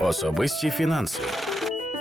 Особисті фінанси.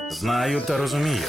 Знаю та розумію.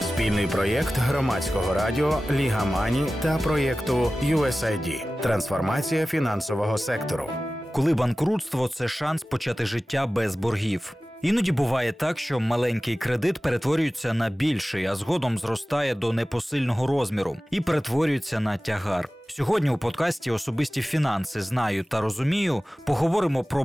Спільний проєкт громадського радіо Ліга Мані та проєкту USAID Трансформація фінансового сектору. Коли банкрутство це шанс почати життя без боргів. Іноді буває так, що маленький кредит перетворюється на більший, а згодом зростає до непосильного розміру і перетворюється на тягар. Сьогодні у подкасті Особисті фінанси знаю та розумію. Поговоримо про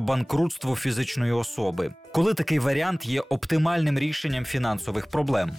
банкрутство фізичної особи, коли такий варіант є оптимальним рішенням фінансових проблем.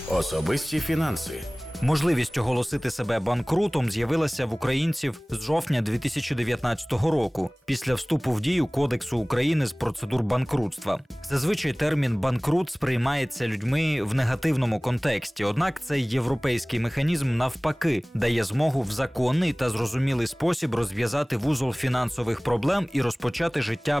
Особисті фінанси. Можливість оголосити себе банкрутом з'явилася в українців з жовтня 2019 року після вступу в дію Кодексу України з процедур банкрутства. Зазвичай термін банкрут сприймається людьми в негативному контексті однак цей європейський механізм навпаки дає змогу в законний та зрозумілий спосіб розв'язати вузол фінансових проблем і розпочати життя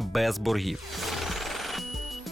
без боргів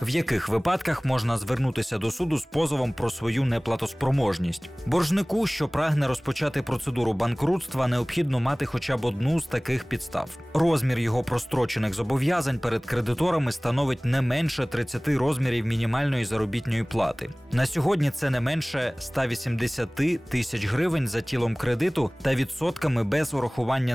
в яких випадках можна звернутися до суду з позовом про свою неплатоспроможність. Боржнику, що прагне розпочати процедуру банкрутства, необхідно мати хоча б одну з таких підстав. Розмір його прострочених зобов'язань перед кредиторами становить не менше 30 розмірів мінімальної заробітної плати. На сьогодні це не менше 180 тисяч гривень за тілом кредиту та відсотками без урахування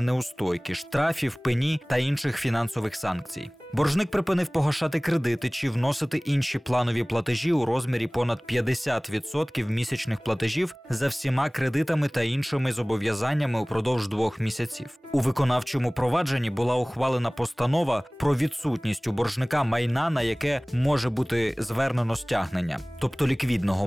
неустойки, штрафів, пені та інших фінансових санкцій. Боржник припинив погашати кредити чи вносити інші планові платежі у розмірі понад 50% місячних платежів за всіма кредитами та іншими зобов'язаннями упродовж двох місяців. У виконавчому провадженні була ухвалена постанова про відсутність у боржника майна, на яке може бути звернено стягнення, тобто ліквідного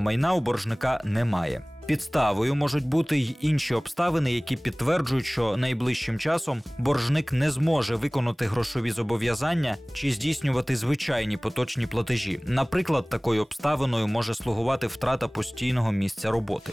майна у боржника немає. Підставою можуть бути й інші обставини, які підтверджують, що найближчим часом боржник не зможе виконати грошові зобов'язання чи здійснювати звичайні поточні платежі. Наприклад, такою обставиною може слугувати втрата постійного місця роботи.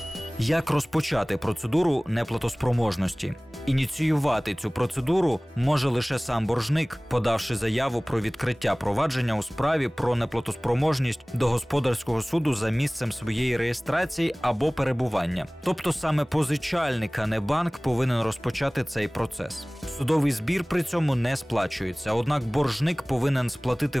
Як розпочати процедуру неплатоспроможності? Ініціювати цю процедуру може лише сам боржник, подавши заяву про відкриття провадження у справі про неплатоспроможність до господарського суду за місцем своєї реєстрації або перебування. Тобто саме позичальник, а не банк повинен розпочати цей процес. Судовий збір при цьому не сплачується однак боржник повинен сплатити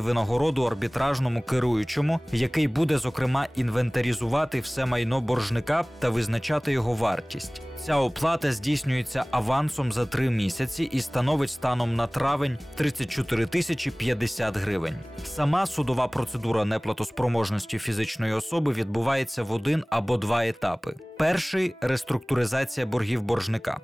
винагороду арбітражному керуючому, який буде зокрема інвентаризувати все майно боржника та визначати його вартість. Ця оплата здійснюється авансом за три місяці і становить станом на травень 34 тисячі 50 гривень. Сама судова процедура неплатоспроможності фізичної особи відбувається в один або два етапи. Перший реструктуризація боргів боржника.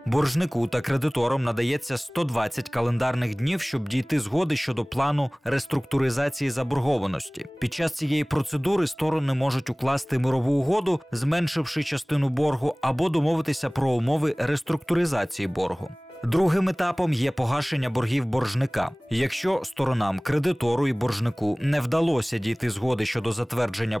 Боржнику та кредиторам надається 120 календарних днів, щоб дійти згоди щодо плану реструктуризації заборгованості. Під час цієї процедури сторони можуть укласти мирову угоду, зменшивши частину боргу, або домовитися про умови реструктуризації боргу. Другим етапом є погашення боргів боржника. Якщо сторонам кредитору і боржнику не вдалося дійти згоди щодо затвердження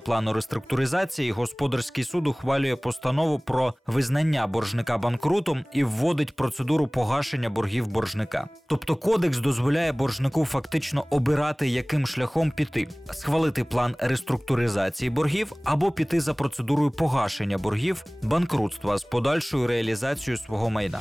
плану реструктуризації, господарський суд ухвалює постанову про визнання боржника банкрутом і вводить процедуру погашення боргів боржника. Тобто кодекс дозволяє боржнику фактично обирати, яким шляхом піти, схвалити план реструктуризації боргів або піти за процедурою погашення боргів банкрутства з подальшою реалізацією свого майна.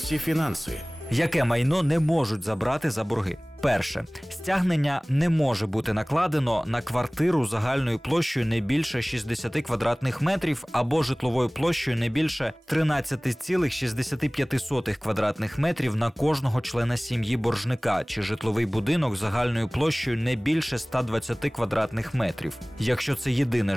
Особисті фінанси. Яке майно не можуть забрати за борги? Перше стягнення не може бути накладено на квартиру загальною площею не більше 60 квадратних метрів або житловою площею не більше 13,65 квадратних метрів на кожного члена сім'ї боржника чи житловий будинок загальною площею не більше 120 квадратних метрів, якщо це єдине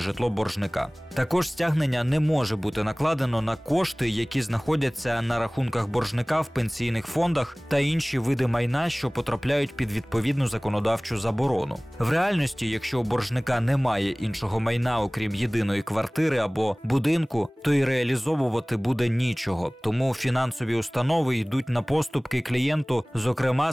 житло боржника. Також стягнення не може бути накладено на кошти, які знаходяться на рахунках боржника в пенсійних фондах та інші види майна, що потрапляють під відповідну законодавчу заборону. В реальності, якщо у боржника немає іншого майна, окрім єдиної квартири або будинку, то й реалізовувати буде нічого. Тому фінансові установи йдуть на поступки клієнту, зокрема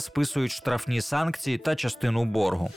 списують штрафні санкції та частину боргу.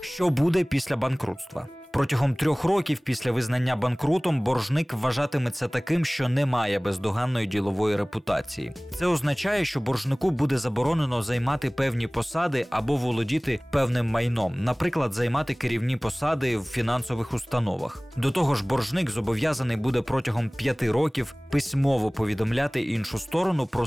Що буде після банкрутства? Протягом трьох років після визнання банкрутом боржник вважатиметься таким, що не має бездоганної ділової репутації. Це означає, що боржнику буде заборонено займати певні посади або володіти певним майном, наприклад, займати керівні посади в фінансових установах. До того ж, боржник зобов'язаний буде протягом п'яти років письмово повідомляти іншу сторону про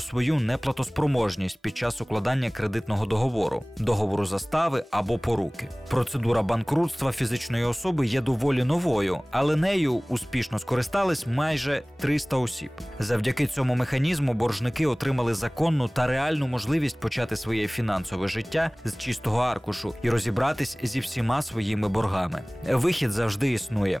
свою неплатоспроможність під час укладання кредитного договору, договору застави або поруки. Процедура банкрутства фізичної особи є доволі новою, але нею успішно скористались майже 300 осіб. Завдяки цьому механізму боржники отримали законну та реальну можливість почати своє фінансове життя з чистого аркушу і розібратись зі всіма своїми боргами. Вихід завжди існує.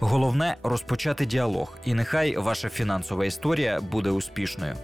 Головне розпочати діалог, і нехай ваша фінансова історія буде успішною.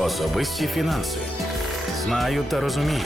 Особисті фінанси. Знаю та розумію.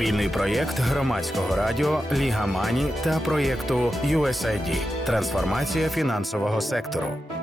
Спільний проєкт громадського радіо Ліга Мані та проєкту USAID Трансформація фінансового сектору.